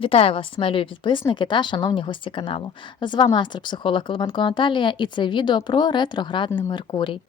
Вітаю вас, мої підписники та шановні гості каналу. З вами астропсихолог Клименко Наталія, і це відео про ретроградний Меркурій.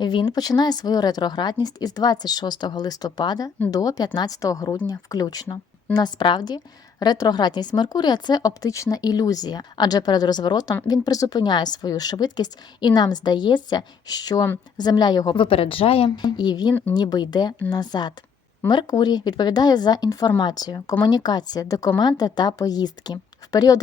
Він починає свою ретроградність із 26 листопада до 15 грудня включно. Насправді, ретроградність Меркурія це оптична ілюзія, адже перед розворотом він призупиняє свою швидкість, і нам здається, що Земля його випереджає, і він ніби йде назад. Меркурій відповідає за інформацію, комунікації, документи та поїздки. В період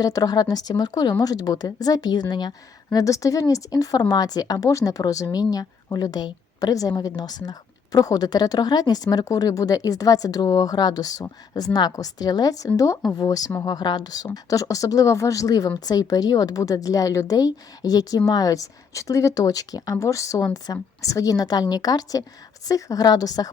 ретроградності Меркурію можуть бути запізнення, недостовірність інформації або ж непорозуміння у людей при взаємовідносинах. Проходити ретроградність Меркурій буде із 22 градусу знаку стрілець до 8 градусу. Тож особливо важливим цей період буде для людей, які мають чутливі точки або ж сонце в своїй натальній карті в цих градусах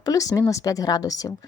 плюс-мінус 5 градусів.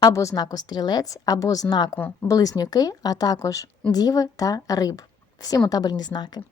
Або знаку стрілець, або знаку близнюки, а також діви та риб. Всі мутабельні знаки.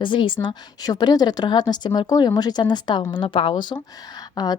Звісно, що в період ретроградності Меркурію ми життя не ставимо на паузу.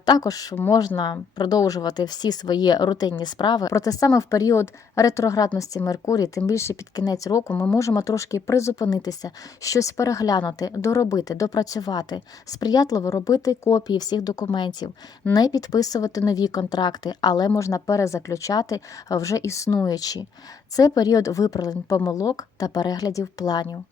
Також можна продовжувати всі свої рутинні справи. Проте саме в період ретроградності Меркурія, тим більше під кінець року, ми можемо трошки призупинитися, щось переглянути, доробити, допрацювати, сприятливо робити копії всіх документів, не підписувати нові контракти, але можна перезаключати вже існуючі. Це період виправлень помилок та переглядів планів.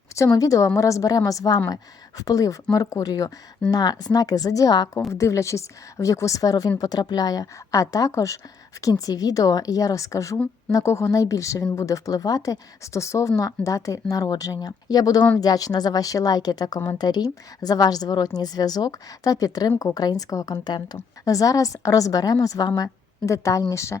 Цьому відео ми розберемо з вами вплив Меркурію на знаки зодіаку, вдивлячись, в яку сферу він потрапляє. А також в кінці відео я розкажу, на кого найбільше він буде впливати стосовно дати народження. Я буду вам вдячна за ваші лайки та коментарі, за ваш зворотній зв'язок та підтримку українського контенту. Зараз розберемо з вами детальніше,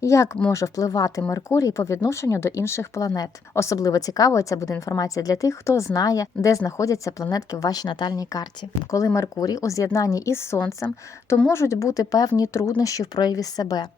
як може впливати Меркурій по відношенню до інших планет. Особливо цікавою ця буде інформація для тих, хто знає, де знаходяться планетки в вашій натальній карті. Коли Меркурій у з'єднанні із Сонцем, то можуть бути певні труднощі в прояві себе.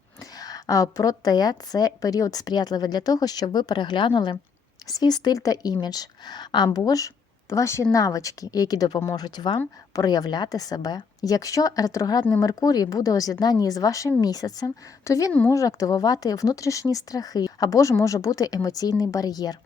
Проте це період сприятливий для того, щоб ви переглянули свій стиль та імідж, або ж ваші навички, які допоможуть вам проявляти себе. Якщо ретроградний Меркурій буде у з'єднанні з вашим місяцем, то він може активувати внутрішні страхи або ж може бути емоційний бар'єр.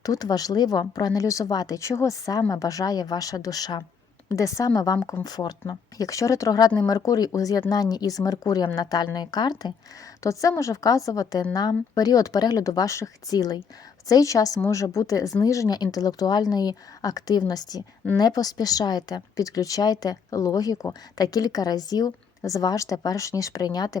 Тут важливо проаналізувати, чого саме бажає ваша душа, де саме вам комфортно. Якщо ретроградний Меркурій у з'єднанні із Меркурієм натальної карти, то це може вказувати на період перегляду ваших цілей. В цей час може бути зниження інтелектуальної активності. Не поспішайте, підключайте логіку та кілька разів зважте, перш ніж прийняти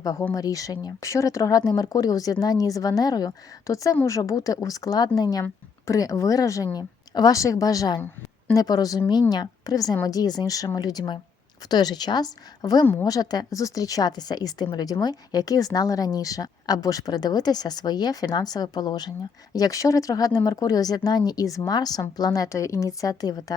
вагоме рішення. Якщо ретроградний Меркурій у з'єднанні з Венерою, то це може бути ускладнення при вираженні ваших бажань, непорозуміння при взаємодії з іншими людьми. В той же час ви можете зустрічатися із тими людьми, яких знали раніше, або ж передивитися своє фінансове положення. Якщо ретроградний Меркурій у з'єднанні із Марсом, планетою ініціативи та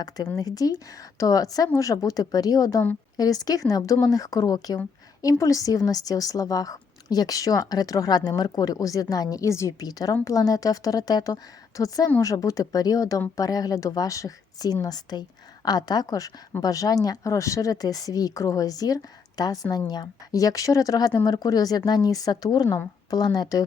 активних дій, то це може бути періодом різких необдуманих кроків, імпульсивності у словах. Якщо ретроградний Меркурій у з'єднанні із Юпітером, планетою авторитету, то це може бути періодом перегляду ваших цінностей, а також бажання розширити свій кругозір та знання. Якщо ретроградний Меркурій у з'єднанні із Сатурном, планетою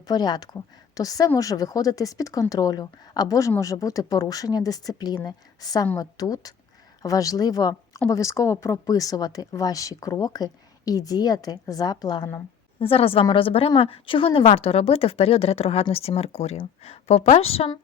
порядку, то все може виходити з-під контролю або ж може бути порушення дисципліни. Саме тут важливо обов'язково прописувати ваші кроки і діяти за планом. Зараз з вами розберемо, чого не варто робити в період ретроградності Меркурію. По-перше,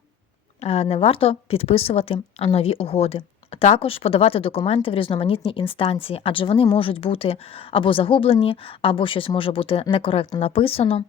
е, не варто підписувати нові угоди. Також подавати документи в різноманітні інстанції, адже вони можуть бути або загублені, або щось може бути некоректно написано,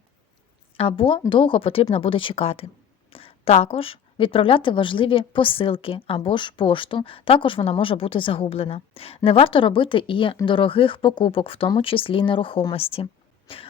або довго потрібно буде чекати. Також відправляти важливі посилки або ж пошту, також вона може бути загублена. Не варто робити і дорогих покупок, в тому числі нерухомості.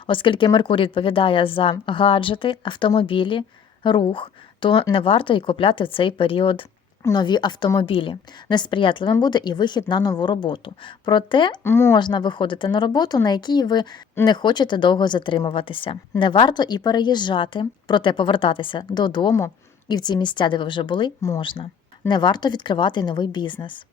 Оскільки Меркурій відповідає за гаджети, автомобілі, рух, то не варто і купляти в цей період нові автомобілі. Несприятливим буде і вихід на нову роботу. Проте можна виходити на роботу, на якій ви не хочете довго затримуватися. Не варто і переїжджати, проте повертатися додому, і в ці місця, де ви вже були, можна. Не варто відкривати новий бізнес.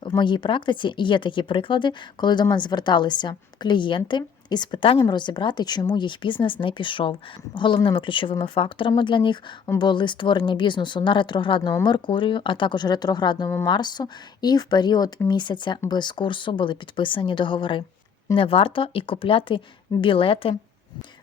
В моїй практиці є такі приклади, коли до мене зверталися клієнти із питанням розібрати, чому їх бізнес не пішов. Головними ключовими факторами для них були створення бізнесу на ретроградному Меркурію, а також ретроградному Марсу, і в період місяця без курсу були підписані договори. Не варто і купляти білети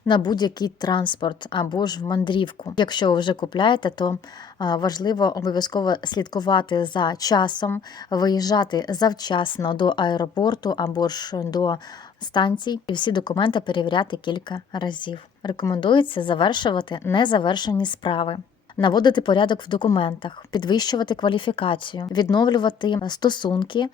на будь-який транспорт або ж в мандрівку. Якщо ви вже купляєте, то важливо обов'язково слідкувати за часом, виїжджати завчасно до аеропорту або ж до станцій і всі документи перевіряти кілька разів. Рекомендується завершувати незавершені справи. Наводити порядок в документах, підвищувати кваліфікацію, відновлювати стосунки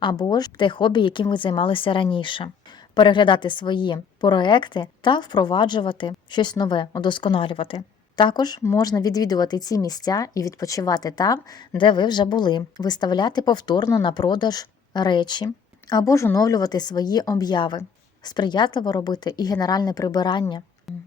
або ж те хобі, яким ви займалися раніше, переглядати свої проекти та впроваджувати щось нове, удосконалювати. Також можна відвідувати ці місця і відпочивати там, де ви вже були, виставляти повторно на продаж речі або ж оновлювати свої обяви, сприятливо робити і генеральне прибирання,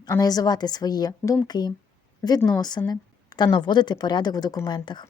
аналізувати свої думки, відносини та наводити порядок в документах.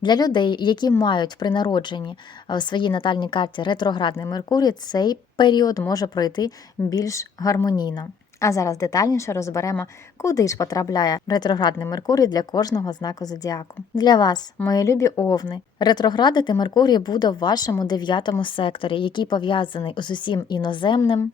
Для людей, які мають при народженні е, в своїй натальній карті ретроградний Меркурій, цей період може пройти більш гармонійно. А зараз детальніше розберемо, куди ж потрапляє ретроградний Меркурій для кожного знаку зодіаку. Для вас, мої любі овни, ретроградити Меркурій буде в вашому дев'ятому секторі, який пов'язаний з усім іноземним,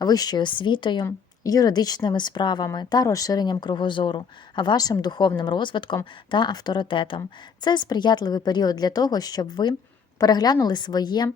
вищою освітою, юридичними справами та розширенням кругозору, а вашим духовним розвитком та авторитетом. Це сприятливий період для того, щоб ви переглянули своє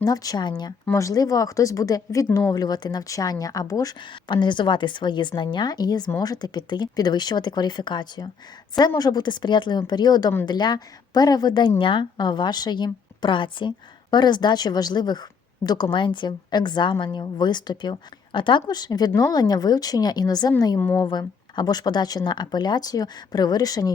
навчання. Можливо, хтось буде відновлювати навчання або ж аналізувати свої знання і зможете піти підвищувати кваліфікацію. Це може бути сприятливим періодом для перевидання а, вашої праці, перездачі важливих документів, екзаменів, виступів, а також відновлення вивчення іноземної мови або ж подачі на апеляцію при вирішенні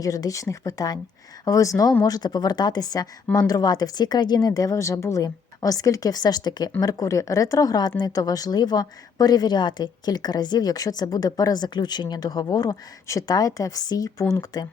юридичних питань. Ви знову можете повертатися мандрувати в ті країни, де ви вже були. Оскільки все ж таки Меркурій ретроградний, то важливо перевіряти кілька разів, якщо це буде перезаключення договору, читайте всі пункти,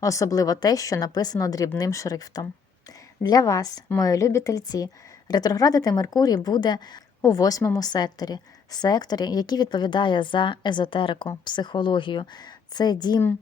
особливо те, що написано дрібним шрифтом. Для вас, мої любі тельці, ретроградити Меркурій буде у восьмому секторі, секторі, який відповідає за езотерику, психологію. Це дім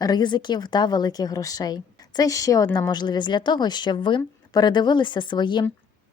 ризиків та великих грошей. Це ще одна можливість для того, щоб ви передивилися свої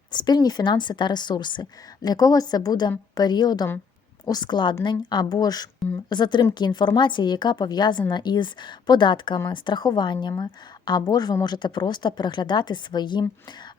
спільні фінанси та ресурси. Для кого це буде періодом ускладнень або ж затримки інформації, яка пов'язана із податками, страхуваннями, або ж ви можете просто переглядати свої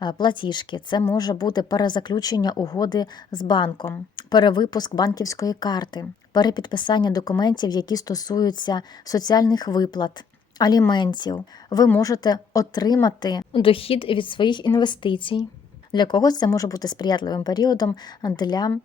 е, платіжки. Це може бути перезаключення угоди з банком, перевипуск банківської карти, перепідписання документів, які стосуються соціальних виплат. Аліментів, ви можете отримати дохід від своїх інвестицій. Для когось це може бути сприятливим періодом для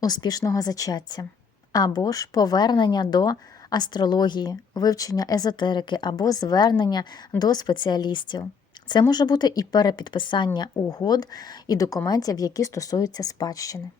успішного зачаття, або ж повернення до астрології, вивчення езотерики, або звернення до спеціалістів. Це може бути і перепідписання угод і документів, які стосуються спадщини.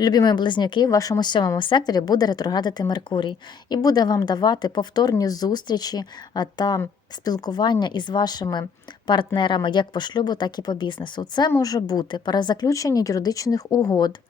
Любімі близнюки, в вашому сьомому секторі буде ретроградити Меркурій і буде вам давати повторні зустрічі та спілкування із вашими партнерами як по шлюбу, так і по бізнесу. Це може бути перезаключення юридичних угод,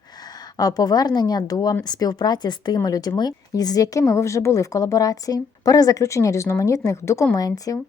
повернення до співпраці з тими людьми, з якими ви вже були в колаборації, перезаключення різноманітних документів.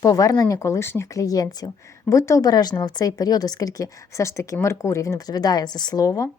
Повернення колишніх клієнтів. Будьте обережними в цей період, оскільки все ж таки Меркурій він відповідає за слово.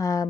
Е,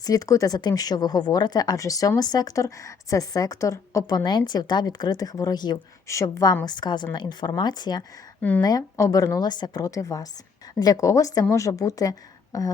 Слідкуйте за тим, що ви говорите, адже сьомий сектор це сектор опонентів та відкритих ворогів, щоб вами сказана інформація не обернулася проти вас. Для когось це може бути е,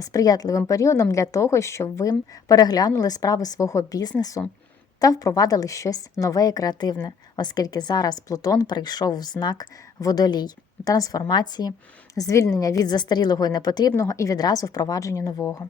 сприятливим періодом для того, щоб ви переглянули справи свого бізнесу та впровадили щось нове і креативне, оскільки зараз Плутон прийшов в знак водолій трансформації, звільнення від застарілого і непотрібного і відразу впровадження нового.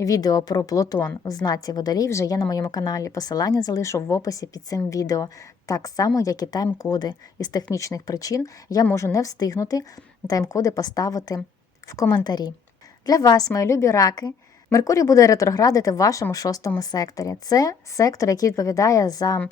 Відео про Плутон в знаці водолій вже є на моєму каналі. Посилання залишу в описі під цим відео, так само, як і тайм-коди. Із технічних причин я можу не встигнути тайм-коди поставити в коментарі. Для вас, мої любі раки, Меркурій буде ретроградити в вашому шостому секторі. Це сектор, який відповідає за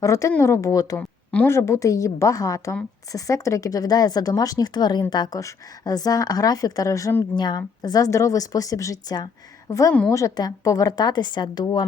рутинну роботу. Може бути її багато. Це сектор, який відповідає за домашніх тварин також, за графік та режим дня, за здоровий спосіб життя. ви можете повертатися до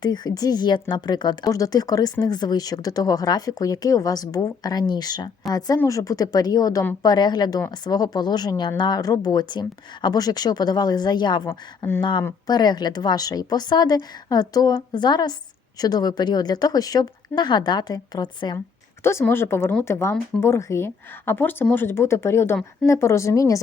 тих дієт, наприклад, або ж до тих корисних звичок, до того графіку, який у вас був раніше. Е, Це може бути періодом перегляду свого положення на роботі, або ж якщо ви подавали заяву на перегляд вашої посади, е, то зараз чудовий період для того, щоб нагадати про це. Хтось може повернути вам борги, або це можуть бути періодом непорозуміння з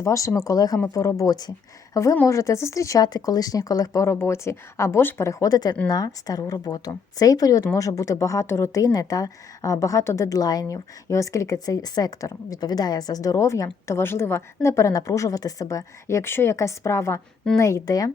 вашими колегами по роботі. Ви можете зустрічати колишніх колег по роботі або ж переходити на стару роботу. Цей період може бути багато рутини та багато дедлайнів. І оскільки цей сектор відповідає за здоров'я, то важливо не перенапружувати себе. Якщо якась справа не йде,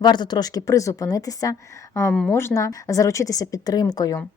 варто трошки призупинитися, можна заручитися підтримкою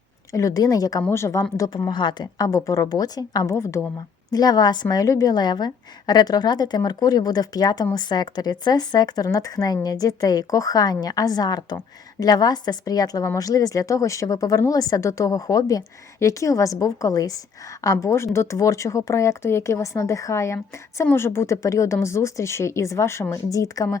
людини, яка може вам допомагати або по роботі, або вдома. Для вас, мої любі леви, ретроградити Меркурій буде в п'ятому секторі. Це сектор натхнення, дітей, кохання, азарту. Для вас це сприятлива можливість для того, щоб ви повернулися до того хобі, який у вас був колись, або ж до творчого проєкту, який вас надихає. Це може бути періодом зустрічі із вашими дітками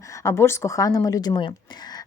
або ж з коханими людьми.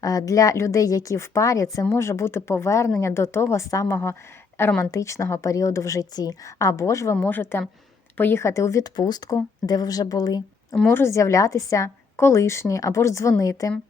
Е, Для людей, які в парі, це може бути повернення до того самого романтичного періоду в житті, або ж ви можете поїхати у відпустку, де ви вже були. Можуть з'являтися колишні або ж дзвонити.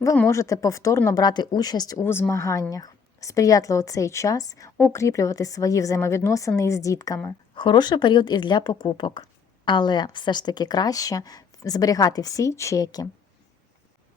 Ви можете повторно брати участь у змаганнях. Сприятливо цей час укріплювати свої взаємовідносини із дітками. Хороший період і для покупок, але все ж таки краще зберігати всі чеки.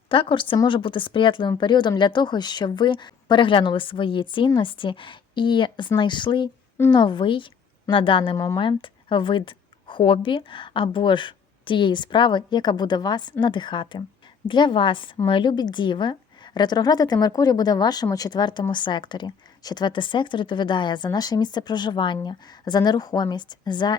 Також це може бути сприятливим періодом для того, щоб ви переглянули свої цінності і знайшли новий на даний момент вид хобі або ж тієї справи, яка буде вас надихати. Для вас, мої любі діви, ретроградити Меркурій буде в вашому четвертому секторі. Четвертий сектор відповідає за наше місце проживання, за нерухомість, за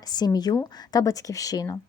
сім'ю та батьківщину.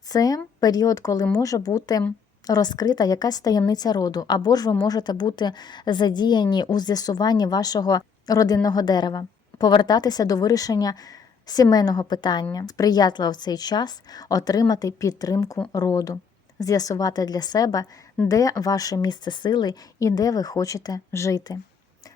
Це період, коли може бути розкрита якась таємниця роду, або ж ви можете бути задіяні у з'ясуванні вашого родинного дерева, повертатися до вирішення сімейного питання, сприятливо в цей час отримати підтримку роду, з'ясувати для себе, де ваше місце сили і де ви хочете жити.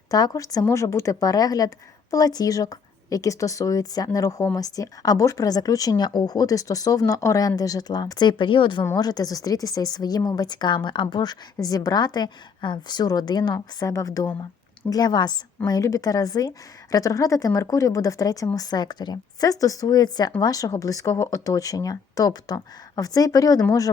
Також це може бути перегляд платіжок, які стосуються нерухомості, або ж про заключення угоди стосовно оренди житла. В цей період ви можете зустрітися із своїми батьками, або ж зібрати е, всю родину в себе вдома. Для вас, мої любі Тарази, ретроградити Меркурій буде в третьому секторі. Це стосується вашого близького оточення. Тобто в цей період може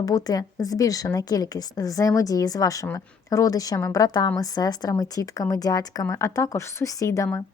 бути збільшена кількість взаємодії з вашими родичами, братами, сестрами, тітками, дядьками, а також сусідами.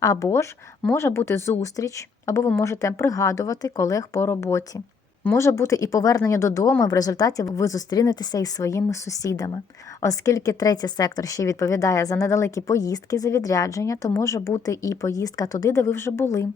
Або ж може бути зустріч, або ви можете пригадувати колег по роботі. Може бути і повернення додому, в результаті ви зустрінетеся із своїми сусідами. Оскільки третій сектор ще відповідає за недалекі поїздки, за відрядження, то може бути і поїздка туди, де ви вже були.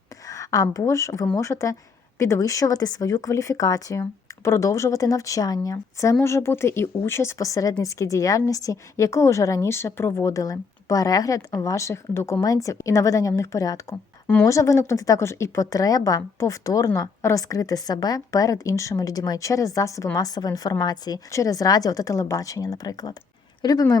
Або ж ви можете підвищувати свою кваліфікацію, продовжувати навчання. Це може бути і участь в посередницькій діяльності, яку вже раніше проводили, перегляд ваших документів і наведення в них порядку. Може виникнути також і потреба повторно розкрити себе перед іншими людьми через засоби масової інформації, через радіо та телебачення, наприклад. Любі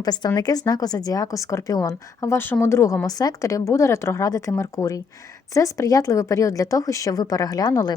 представники знаку Зодіаку Скорпіон. В вашому другому секторі буде ретроградити Меркурій. Це сприятливий період для того, щоб ви переглянули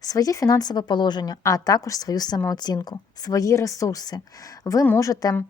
своє фінансове положення, а також свою самооцінку, свої ресурси. Ви можете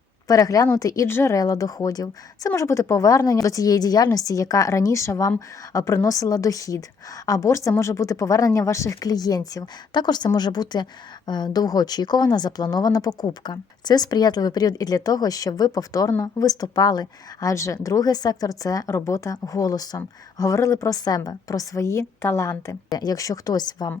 переглянути і джерела доходів. Це може бути повернення до тієї діяльності, яка раніше вам приносила дохід, або ж це може бути повернення ваших клієнтів. Також це може бути е, довгоочікувана запланована покупка. Це сприятливий період і для того, щоб ви повторно виступали, адже другий сектор це робота голосом. Говорили про себе, про свої таланти. Якщо хтось вам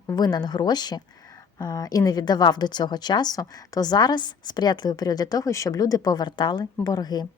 винен гроші, і не віддавав до цього часу, то зараз сприятливий період для того, щоб люди повертали борги.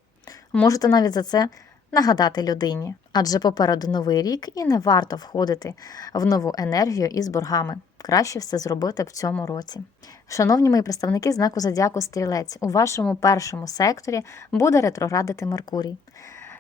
Можете навіть за це нагадати людині, адже попереду новий рік і не варто входити в нову енергію із боргами. Краще все зробити в цьому році. Шановні мої представники знаку Зодіаку Стрілець, у вашому першому секторі буде ретроградити Меркурій.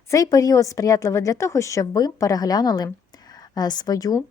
Цей період сприятливий для того, щоб ви переглянули е, свою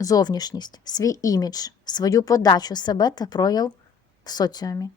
зовнішність, свій імідж, свою подачу себе та прояв в соціумі.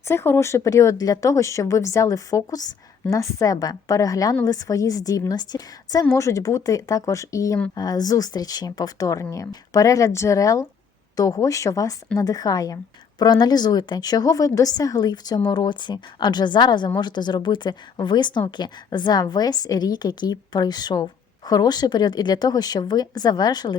Це хороший період для того, щоб ви взяли фокус на себе, переглянули свої здібності. Це можуть бути також і е, зустрічі повторні, перегляд джерел того, що вас надихає. Проаналізуйте, чого ви досягли в цьому році, адже зараз ви можете зробити висновки за весь рік, який пройшов. Хороший період і для того, щоб ви завершили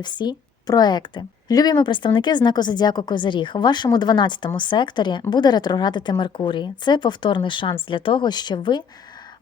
всі проекти. Любімі представники знаку Зодіаку Козиріг, у вашому 12 секторі буде ретроградити Меркурій. Це повторний шанс для того, щоб ви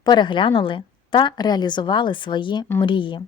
переглянули та реалізували свої мрії.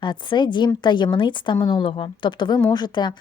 А це дім таємниць та минулого. Тобто ви можете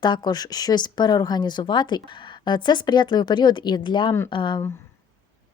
також щось переорганізувати. Е, Це сприятливий період і для е,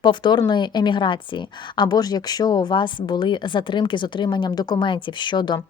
повторної еміграції, або ж якщо у вас були затримки з отриманням документів щодо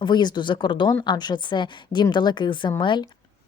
виїзду за кордон, адже це дім далеких земель,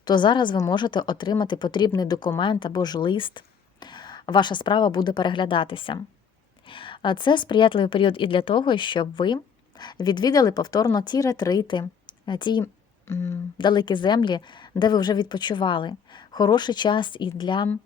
то зараз ви можете отримати потрібний документ або ж лист. Ваша справа буде переглядатися. Це сприятливий період і для того, щоб ви відвідали повторно ті ретрити, е, ті далекі землі, де ви вже відпочивали. Хороший час і для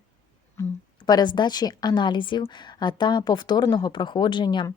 перездачі аналізів та повторного проходження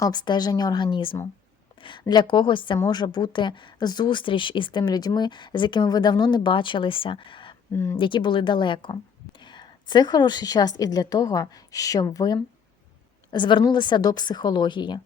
обстеження організму. Для когось це може бути зустріч із тими людьми, з якими ви давно не бачилися, які були далеко. Це хороший час і для того, щоб ви звернулися до психології,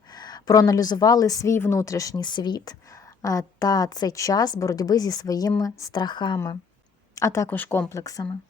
проаналізували свій внутрішній світ та цей час боротьби зі своїми страхами, а також комплексами.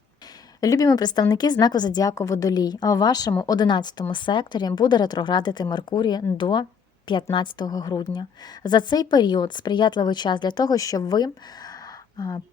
Любімі представники знаку Зодіаку Водолій, а у вашому 11 секторі буде ретроградити Меркурій до 15 грудня. За цей період сприятливий час для того, щоб ви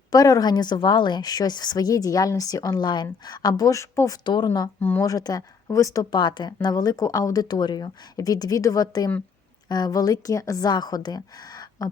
переорганізували щось в своїй діяльності онлайн, або ж повторно можете виступати на велику аудиторію, відвідувати е, великі заходи,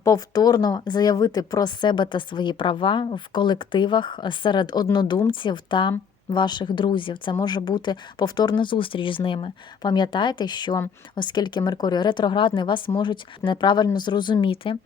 повторно заявити про себе та свої права в колективах серед однодумців та ваших друзів. Це може бути повторна зустріч з ними. Пам'ятайте, що оскільки Меркурій ретроградний, вас можуть неправильно зрозуміти.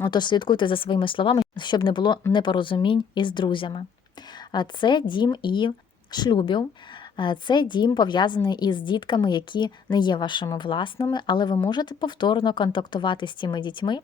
Отож слідкуйте за своїми словами, щоб не було непорозумінь із друзями. А Це дім і шлюбів. Це дім пов'язаний із дітками, які не є вашими власними, але ви можете повторно контактувати з тими дітьми,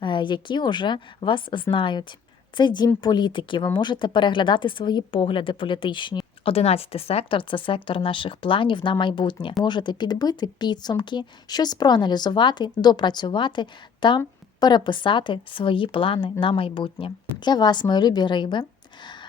е, які вже вас знають. Це дім політики. Ви можете переглядати свої погляди політичні. Одинадцятий сектор це сектор наших планів на майбутнє. Можете підбити підсумки, щось проаналізувати, допрацювати та переписати свої плани на майбутнє. Для вас, мої любі риби,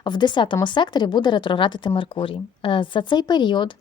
в 10 секторі буде ретроградити Меркурій. Е, За цей період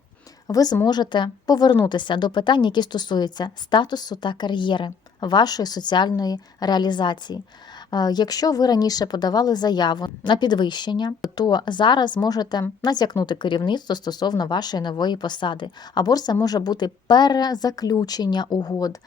ви зможете повернутися до питань, які стосуються статусу та кар'єри, вашої соціальної реалізації. Е, Якщо ви раніше подавали заяву на підвищення, то зараз можете натякнути керівництво стосовно вашої нової посади. Або це може бути перезаключення угод,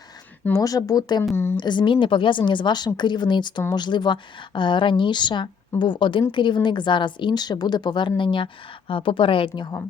може бути зміни пов'язані з вашим керівництвом. Можливо, е, раніше був один керівник, зараз інший буде повернення е, попереднього.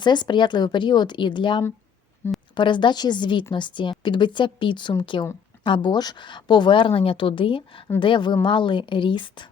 Це сприятливий період і для перездачі звітності, підбиття підсумків або ж повернення туди, де ви мали ріст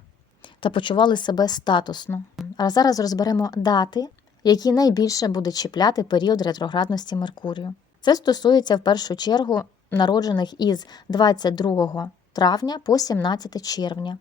та почували себе статусно. А зараз розберемо дати, які найбільше буде чіпляти період ретроградності Меркурію. Це стосується в першу чергу народжених із 22 травня по 17 червня.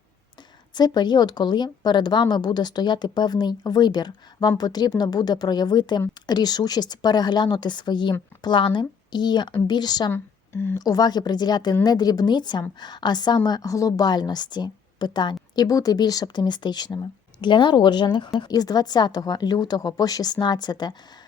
Це період, коли перед вами буде стояти певний вибір. Вам потрібно буде проявити рішучість, переглянути свої плани і більше уваги приділяти не дрібницям, а саме глобальності питань і бути більш оптимістичними. Для народжених із 20 лютого по 16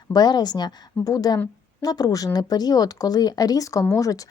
березня буде напружений період, коли різко можуть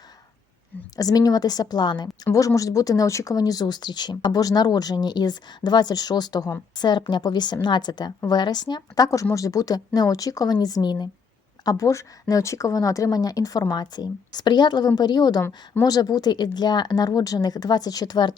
змінюватися плани, або ж можуть бути неочікувані зустрічі, або ж народжені із 26 серпня по 18 вересня. Також можуть бути неочікувані зміни. Або ж неочікуване отримання інформації. Сприятливим періодом може бути і для народжених 24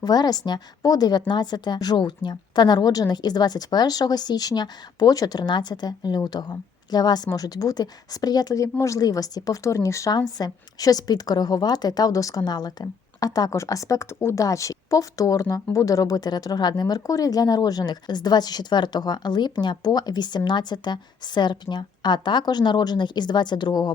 вересня по 19 жовтня та народжених із 21 січня по 14 лютого. Для вас можуть бути сприятливі можливості, повторні шанси щось підкоригувати та вдосконалити. а також аспект удачі. Повторно буде робити ретроградний Меркурій для народжених з 24 липня по 18 серпня, а також народжених із 22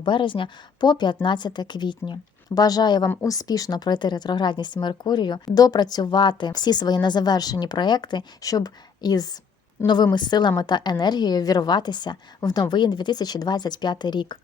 березня по 15 квітня. Бажаю вам успішно пройти ретроградність Меркурію, допрацювати всі свої незавершені проекти, щоб із новими силами та енергією вірватися в новий 2025 рік.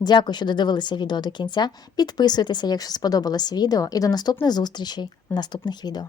Дякую, що додивилися відео до кінця. Підписуйтеся, якщо сподобалось відео, і до наступних зустрічей в наступних відео.